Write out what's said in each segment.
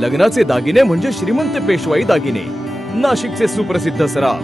लग्नाचे दागिने म्हणजे श्रीमंत पेशवाई दागिने. नाशिकचे सुप्रसिद्ध सराफ.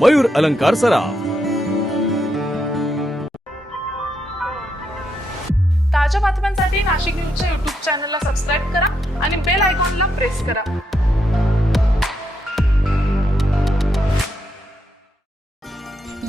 मयूर अलंकार सराफ. ताज्या बातम्यांसाठी नाशिक न्यूजच्या युट्यूब चॅनलला सबस्क्राईब करा आणि बेल आयकॉनला प्रेस करा.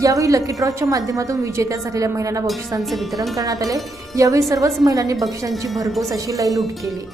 यावेळी लकी ड्रॉच्या माध्यमातून विजेत्या झालेल्या महिलांना बक्षिसांचे वितरण करण्यात आले. यावेळी सर्वच महिलांनी बक्षिसांची भरघोस अशी लयलूट केली.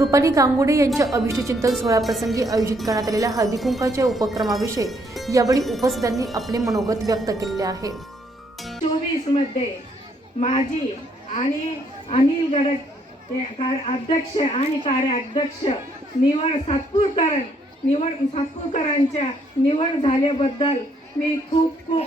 रुपाली गांगुडे यांच्या अभिष्टचिंतन सोहळ्याप्रसंगी आयोजित करण्यात आलेल्या हळदी कुंकाच्या उपक्रमाविषयी यावेळी उपस्थितांनी आपले मनोगत व्यक्त केले आहे. चोवीसमध्ये माझी आणि अनिल गडक ते अध्यक्ष आणि कार्याध्यक्ष निवड सातपूरकर निवड सातपूरकरांच्या निवड झाल्याबद्दल मी खूप खूप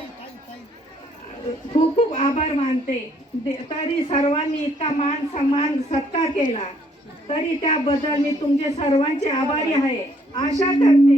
खूप खूप आभार मानते. दे- तरी सर्वांनी इतका मान सन्मान सत्कार केला. तरी त्याबद्दल मी तुमचे सर्वांचे आभारी आहे. आशा करते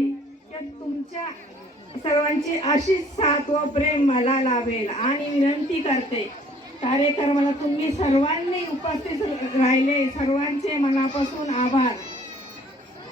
की तुमच्या सर्वांची अशीच साथ व प्रेम मला लाभेल आणि विनंती करते. कार्यक्रमाला तुम्ही सर्वांनी उपस्थित राहिले. सर्वांचे मनापासून आभार.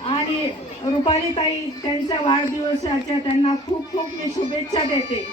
आणि रुपालीताई त्यांच्या वाढदिवसाच्या त्यांना खूप खूप मी शुभेच्छा देते.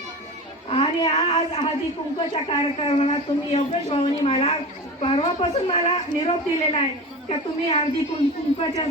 आणि आज हळदी कुंकच्या कार्यक्रमाला तुम्ही योगेश भाऊनी मला परवापासून मला निरोप दिलेला आहे. का तुम्ही हळदी कुंकवाच्या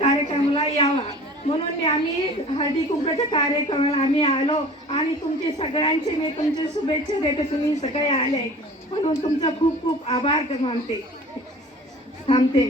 कार्यक्रमाला यावा. म्हणून आम्ही हळदी कुंकवाच्या कार्यक्रमाला आम्ही आलो आणि तुमचे सगळ्यांचे मी तुमचे शुभेच्छा देते. तुम्ही सगळे आले. म्हणून तुमचा खूप खूप आभार मानते. थांबते.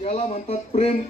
याला म्हणतात प्रेम.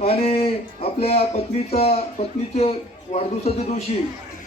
आणि आपल्या पत्नीचा पत्नीच्या वाढदिवसाच्या दिवशी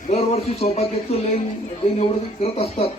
दरवर्षी सौभाग्याचं लेन लेन एवढं करत असतात.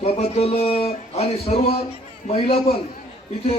त्याबद्दल आणि सर्व महिला पण इथे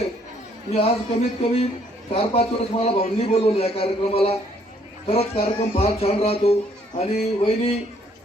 मी आज कमीत कमी चार पाच वर्ष मला भाऊंनी बोलवलं या कार्यक्रमाला. खरंच कार्यक्रम फार छान राहतो. आणि वहिनी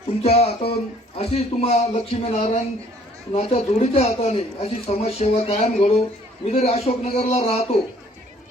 तुमच्या हातातून अशीच तुम्हा लक्ष्मीनारायणाच्या जोडीच्या हाताने अशी समाजसेवा कायम घडो. मी जरी अशोकनगरला राहतो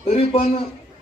तरी पण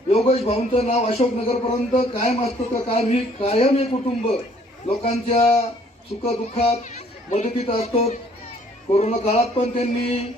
योगेश भाऊंचं नाव अशोकनगरपर्यंत कायम असतं तर कायम? ही कायम हे कुटुंब लोकांच्या सुखदुःखात मदतीत असतो. कोरोना काळात पण त्यांनी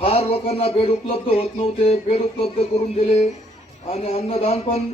फार लोकांना बेड उपलब्ध होत नव्हते बेड उपलब्ध करून दिले. आणि अन्नदान पण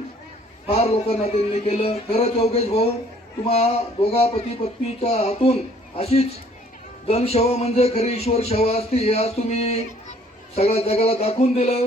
फार लोकांना त्यांनी केलं. खरंच योगेश भाऊ तुम्हा दोघा पती पत्नीच्या हातून अशीच जनसेवा म्हणजे खरी ईश्वर सेवा असते हे आज तुम्ही सगळ्या जगाला दाखवून दिलं.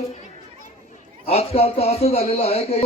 आजकाल तर असं झालेलं आहे की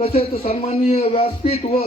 तसेच सन्माननीय व्यासपीठ व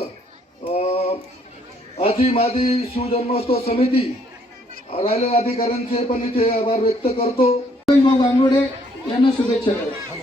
आजी माजी शिवजन्मोत्सव समिती राहिलेल्या अधिकाऱ्यांचे पण इथे आभार व्यक्त करतो. भाऊ यांना शुभेच्छा द्या.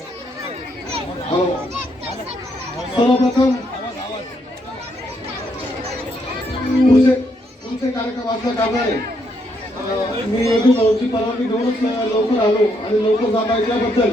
हो. सर्वप्रथम कार्यक्रम मी भाऊची परवानगी घेऊनच लवकर आलो आणि लवकर जातायच्याबद्दल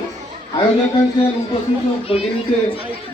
आयोजकांचे उपस्थित भगिनीचे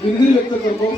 दिलगिरी व्यक्त करतो.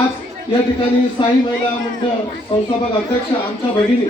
आज या ठिकाणी साई महिला मंडळ संस्थापक अध्यक्ष आमच्या भगिनी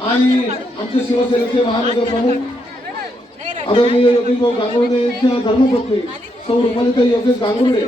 आणि आमचे शिवसेनेचे महानगर प्रमुख आदरणीय योगेश भाऊ गांगुर्डे यांच्या धर्मपत्नी सौ रुपालीताई योगेश गांगुर्डे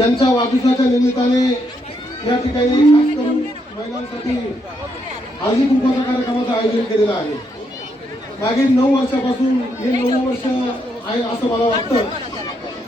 यांच्या वाढदिवसाच्या निमित्ताने या ठिकाणी खास करून महिलांसाठी हळदी कुंकवाचा कार्यक्रमाचं आयोजन केलेलं आहे. मागील नऊ वर्षापासून हे नऊ वर्ष आहे असं मला वाटतं.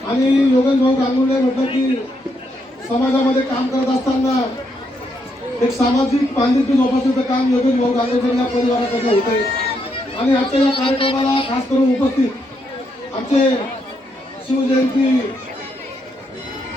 आणि योगेश भाऊ गांगुर्डे म्हटलं की समाजामध्ये काम करत असताना एक सामाजिक बांधिलकी जोपासण्याचं काम योगेश भाऊ गांगुर्डे या परिवाराकडनं होतंय. आणि आजच्या या कार्यक्रमाला खास करून उपस्थित आमचे शिवजयंती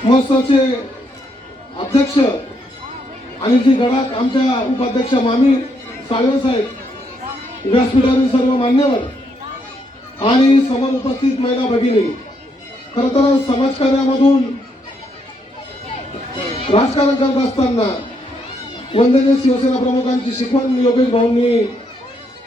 महोत्सवचे अध्यक्ष अनिलजी गडाख आमच्या उपाध्यक्ष मामी साळवे साहेब व्यासपीठातील सर्व मान्यवर आणि समोर उपस्थित महिला भगिनी. खर तर समाजकार्यामधून राजकारण करत असताना वंदनीय शिवसेना प्रमुखांची शिकवण योगेश भाऊंनी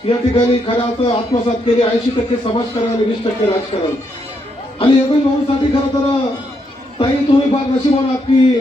या ठिकाणी खरं असं आत्मसात केली ऐंशी टक्के समाजकारण आणि वीस टक्के राजकारण. आणि योगेश भाऊंसाठी खरं तर ताई तुम्ही फार नशीब आहात की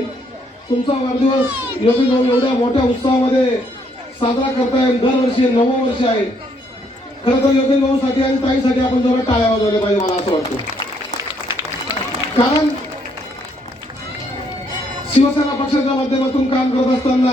तुमचा वाढदिवस योगेश भाऊ एवढ्या मोठ्या उत्साहामध्ये साजरा करताय दरवर्षी नवं वर्ष आहे. खरं तर योगेश भाऊसाठी आणि ताईसाठी आपण जरा टाळ्या वाजवल्या पाहिजे मला असं वाटतं. कारण शिवसेना पक्षाच्या माध्यमातून काम करत असताना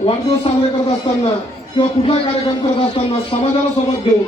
वाढदिवस साजरे करत असताना किंवा कुठलाही कार्यक्रम करत असताना समाजाला सोबत घेऊन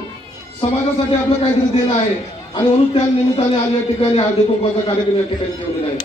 समाजासाठी आपलं काहीतरी देणं आहे आणि म्हणून त्या निमित्ताने आज या ठिकाणी हा कुंकवाचा कार्यक्रम या ठिकाणी ठेवलेला आहे.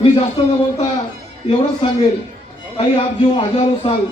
मी जास्त न बोलता एवढंच सांगेल काही आप जीव हजारो साल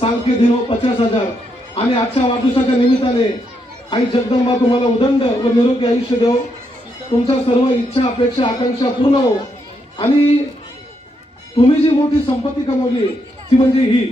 साल के दिनो पचास हजार. आणि आजच्या वाढदिवसाच्या निमित्ताने आई जगदंबा तुम्हाला उदंड व निरोगी आयुष्य देव. तुमच्या सर्व इच्छा अपेक्षा आकांक्षा पूर्ण हो. आणि तुम्ही जी मोठी संपत्ती कमवली ती म्हणजे ही.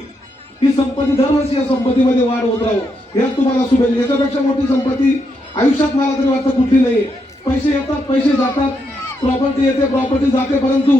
ही संपत्ती दरवर्षी या संपत्तीमध्ये वाढ होत राहो. यात तुम्हाला शुभेच्छा याच्यापेक्षा मोठी संपत्ती आयुष्यात मला तरी वाटतं कुठली नाही पैसे येतात पैसे जातात. प्रॉपर्टी येते प्रॉपर्टी जाते परंतु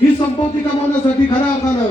ही संपत्ती कमावण्यासाठी खऱ्या अर्थानं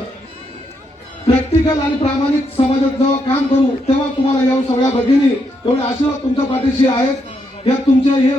प्रॅक्टिकल आणि प्रामाणिक समाजात जेव्हा काम करू तेव्हा तुम्हाला या सगळ्या भगिनी एवढे आशीर्वाद तुमच्या पाठीशी आहेत. या तुमच्या हे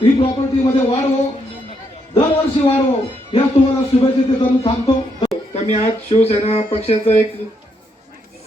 ही प्रॉपर्टीमध्ये वाढ हो. दरवर्षी वाढ हो. या तुम्हाला शुभेच्छा देताना थांबतो. मी आज शिवसेना पक्षाचं एक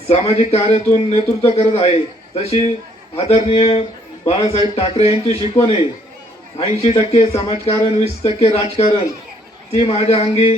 सामाजिक कार्यातून नेतृत्व करत आहे. तशी आदरणीय बाळासाहेब ठाकरे यांची शिकवण आहे. ऐंशी टक्के समाजकारण वीस टक्के राजकारण ती माझ्या अंगी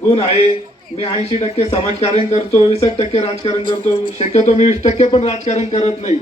गुण आहे. मी ऐंशी टक्के समाजकारण करतो वीस टक्के राजकारण करतो. शक्यतो मी वीस टक्के पण राजकारण करत नाही.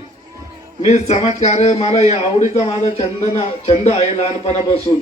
मी समाजकार्य मला या आवडीचा माझा छंद ना छंद आहे लहानपणापासून.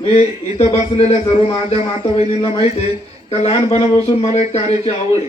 मी इथं बसलेल्या सर्व माझ्या माता बहिणींना माहिती आहे का लहानपणापासून मला एक कार्याची आवड आहे.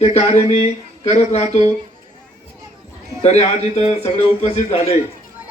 ते कार्य मी करत राहतो. तरी आज इथं सगळे उपस्थित झाले.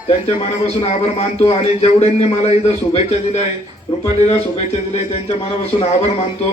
त्यांच्या मनापासून आभार मानतो आणि जेवढ्यांनी मला इथं शुभेच्छा दिल्या आहे रुपालीला शुभेच्छा दिल्या आहे, त्यांच्या मनापासून आभार मानतो.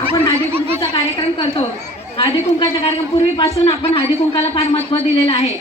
आपण हळदी कुंकूचा कार्यक्रम करतो. हळदी कुंकाचा कार्यक्रम पूर्वीपासून आपण हळदी कुंकाला फार महत्त्व दिलेलं आहे.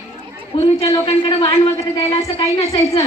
पूर्वीच्या लोकांकडे वाहन वगैरे द्यायला असं काही नसायचं.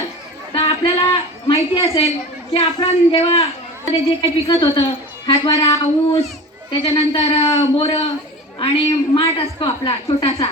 तर आपल्याला माहिती असेल की आपण जेव्हा जे काही पिकत होतं हातवारा ऊस त्याच्यानंतर बोरं आणि माठ असतो आपला छोटासा.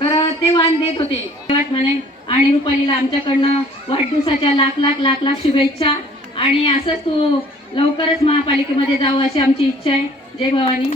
तर ते वाण देत होते. वाट म्हणे आणि रुपालीला आमच्याकडनं वाढदिवसाच्या लाख लाख लाख लाख शुभेच्छा. आणि असंच तू लवकरच महापालिकेमध्ये जाऊ अशी आमची इच्छा आहे. जय भवानी.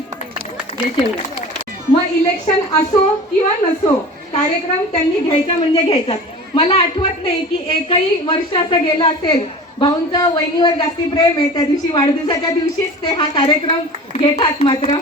जय शिवराय मग इलेक्शन असो किंवा नसो कार्यक्रम त्यांनी घ्यायचा म्हणजे घ्यायचा मला आठवत नाही की एकही वर्ष असं गेलं असेल. भाऊंचं वहिनीवर जास्ती प्रेम आहे. त्या दिवशी वाढदिवसाच्या दिवशीच ते हा कार्यक्रम घेतात मात्र.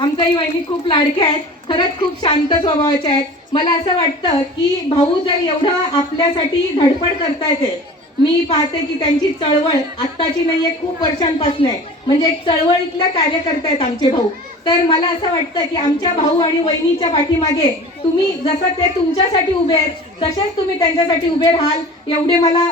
आमच्याही वहिनी खूप लाडक्या आहेत. खरंच खूप शांत स्वभावाच्या आहेत. मला असं वाटतं की भाऊ जर एवढं आपल्यासाठी धडपड करतायत मी पाहते की त्यांची चळवळ आत्ताची नाहीये खूप वर्षांपासून आहे. म्हणजे एक चळवळीतल्या कार्यकर्ते आहेत आमचे भाऊ. तर मला असं वाटतं की आमच्या भाऊ आणि वहिनीच्या पाठीमागे तुम्ही जसं ते तुमच्यासाठी उभे आहेत तसेच तुम्ही त्यांच्यासाठी उभे राहाल. एवढे मला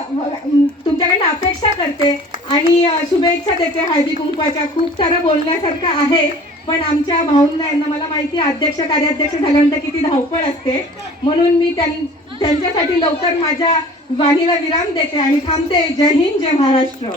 तुमच्याकडनं अपेक्षा करते. आणि शुभेच्छा देते हळदी कुंकवाच्या. खूप सारं बोलण्यासारखं आहे. पण आमच्या भाऊंना यांना मला माहिती आहे अध्यक्ष कार्याध्यक्ष झाल्यानंतर किती धावपळ असते. म्हणून मी त्यांच्यासाठी लवकर माझ्या वाणीला विराम देते आणि थांबते. जय हिंद जय महाराष्ट्र.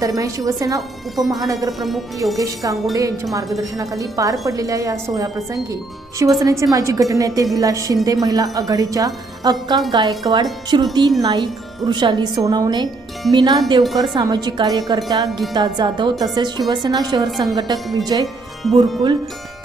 दरम्यान शिवसेना उपमहानगरप्रमुख योगेश गांगुडे यांच्या मार्गदर्शनाखाली पार पडलेल्या या सोहळ्याप्रसंगी शिवसेनेचे माजी गटनेते विलास शिंदे महिला आघाडीच्या अक्का गायकवाड श्रुती नाईक वृषाली सोनवणे मीना देवकर सामाजिक कार्यकर्त्या गीता जाधव तसेच शिवसेना शहर संघटक विजय बुरकुल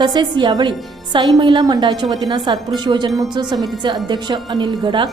तसेच यावेळी साई महिला मंडळाच्या वतीनं सातपूर शिवजन्मोत्सव समितीचे अध्यक्ष अनिल गडाख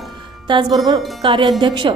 त्याचबरोबर कार्याध्यक्ष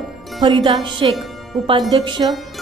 फरीदा शेख उपाध्यक्ष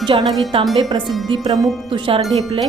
जानवी तांबे प्रसिद्धी प्रमुख तुषार ढेपले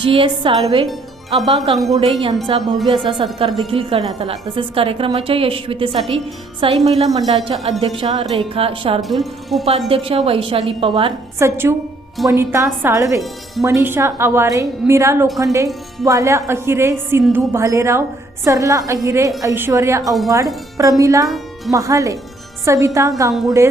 जी एस साळवे अबा गांगुडे यांचा भव्य असा सत्कार देखील करण्यात आला. तसेच कार्यक्रमाच्या यशस्वीतेसाठी साई महिला मंडळाच्या अध्यक्षा रेखा शार्दूल उपाध्यक्ष वैशाली पवार सचिव वनिता साळवे मनीषा आवारे मीरा लोखंडे वाल्या अहिरे सिंधू भालेराव सरला अहिरे ऐश्वर्या आव्हाड प्रमिला महाले सविता गांगुडे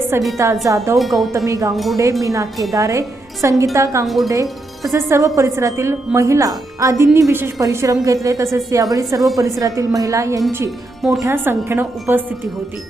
सविता जाधव गौतमी गांगुडे मीना केदारे संगीता गांगुडे तसेच सर्व परिसरातील महिला आदींनी विशेष परिश्रम घेतले. तसेच यावेळी सर्व परिसरातील महिला यांची मोठ्या संख्येनं उपस्थिती होती.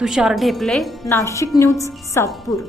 तुषार ढेपले नाशिक न्यूज सातपूर.